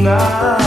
tonight.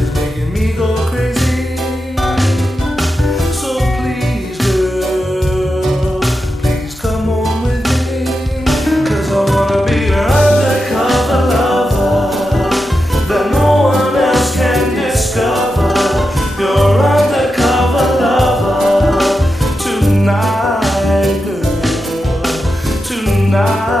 tonight.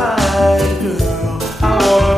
my girl.